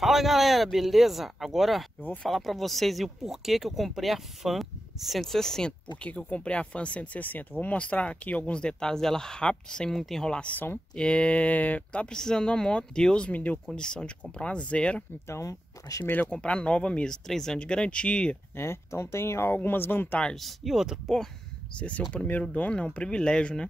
Fala galera, beleza? Agora eu vou falar para vocês o porquê que eu comprei a Fan 160. Por que, que eu comprei a Fan 160? Vou mostrar aqui alguns detalhes dela rápido, sem muita enrolação. É... Tá precisando de uma moto. Deus me deu condição de comprar uma zero. Então achei melhor comprar nova mesmo. Três anos de garantia, né? Então tem algumas vantagens. E outra, pô, você ser o primeiro dono é um privilégio, né?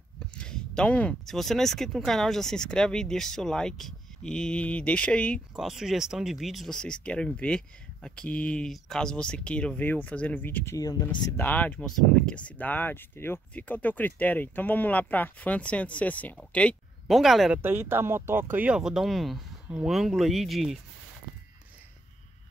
Então, se você não é inscrito no canal, já se inscreve e deixa seu like. E deixa aí qual a sugestão de vídeos vocês querem ver. Aqui, caso você queira ver eu fazendo vídeo aqui andando na cidade, mostrando aqui a cidade, entendeu? Fica ao teu critério aí. Então vamos lá para Fan 160, ok? Bom, galera, tá aí tá a motoca aí, ó. Vou dar um, um ângulo aí de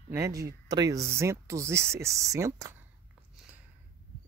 né, de 360.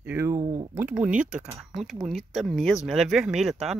Eu muito bonita, cara, muito bonita mesmo. Ela é vermelha, tá?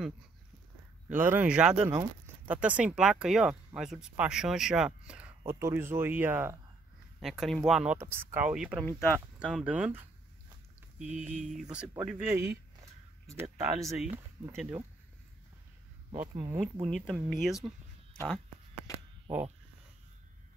Laranjada não. Tá até sem placa aí, ó. Mas o despachante já autorizou aí a. Né, carimbou a nota fiscal aí. Pra mim tá, tá andando. E você pode ver aí os detalhes aí, entendeu? Moto muito bonita mesmo, tá? Ó.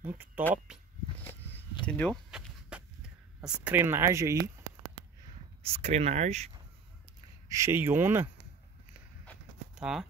Muito top. Entendeu? As crenagens aí. As crenagens. Cheiona. Tá?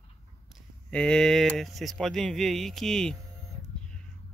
É, vocês podem ver aí que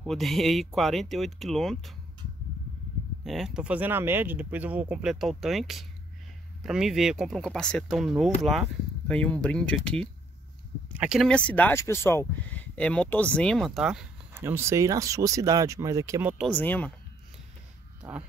rodei aí 48 km. Né? Tô fazendo a média, depois eu vou completar o tanque. Pra me ver, compro um capacetão novo lá. Ganhei um brinde aqui. Aqui na minha cidade, pessoal, é motozema, tá? Eu não sei na sua cidade, mas aqui é motozema. Tá?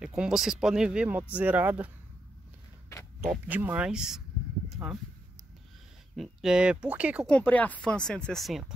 É como vocês podem ver, moto zerada. Top demais, tá? É, por que, que eu comprei a Fan 160?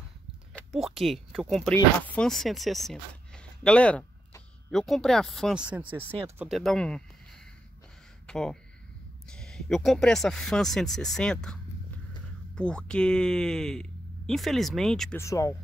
Por que, que eu comprei a Fan 160? Galera, eu comprei a Fan 160, vou até dar um... Ó, eu comprei essa Fan 160 porque, infelizmente, pessoal,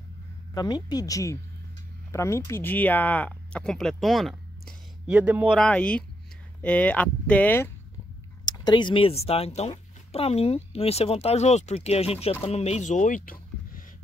para mim pedir, para mim pedir a, a completona, ia demorar aí é, até três meses, tá? Então, para mim não ia ser vantajoso, porque a gente já está no mês 8,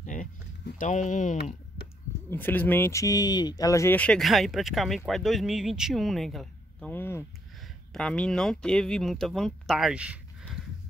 né? Então, infelizmente, ela já ia chegar aí praticamente quase 2021, né, galera? Então, para mim não teve muita vantagem.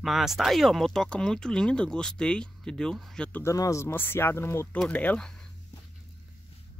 Mas tá aí, ó, motoca muito linda, gostei, entendeu? Já tô dando umas maciadas no motor dela.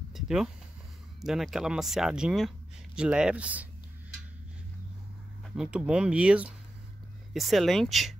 Entendeu? Dando aquela maciadinha de leves. Muito bom mesmo. Excelente.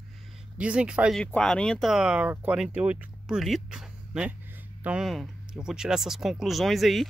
Dizem que faz de 40 a 48 por litro, né? Então eu vou tirar essas conclusões aí.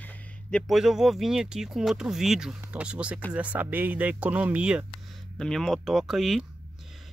Depois eu vou vir aqui com outro vídeo. Então se você quiser saber aí da economia da minha motoca aí,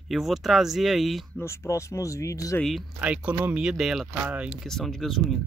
eu vou trazer aí nos próximos vídeos aí a economia dela, tá? Em questão de gasolina.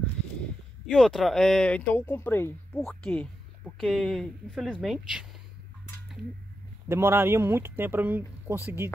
E outra, é, então eu comprei. Por quê? Porque infelizmente demoraria muito tempo para mim conseguir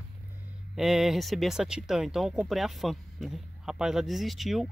é, receber essa Titan. Então eu comprei a Fan. Né? O rapaz lá desistiu,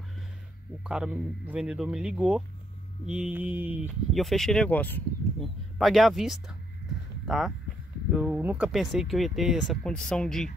o cara, o vendedor me ligou e, e eu fechei negócio. Né? Paguei à vista, tá? Eu nunca pensei que eu ia ter essa condição de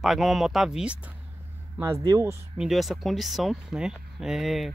pagar uma moto à vista, mas Deus me deu essa condição, né? É,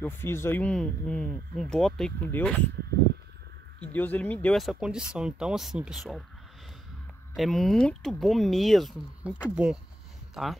eu fiz aí um, um, um voto aí com Deus e Deus ele me deu essa condição. Então assim, pessoal, é muito bom mesmo, muito bom, tá?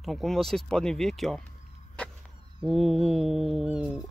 Então, como vocês podem ver aqui, ó, o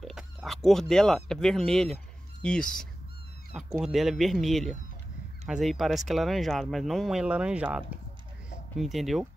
a cor dela é vermelha. Isso. A cor dela é vermelha. Mas aí parece que é laranjado, mas não é laranjado. Entendeu?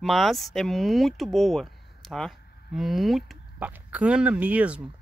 Mas é muito boa, tá? Muito bacana mesmo.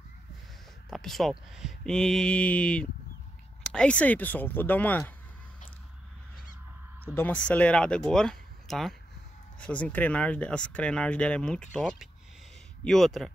Tá, pessoal? E é isso aí, pessoal. Vou dar uma Vou dar uma acelerada agora, tá? Essas engrenagens, as engrenagens dela é muito top. E outra,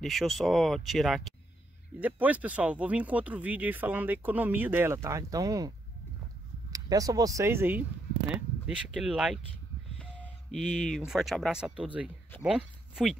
deixa eu só tirar aqui. E depois, pessoal, vou vir com outro vídeo aí falando da economia dela, tá? Então, peço a vocês aí, né? Deixa aquele like. E um forte abraço a todos aí, tá bom? Fui!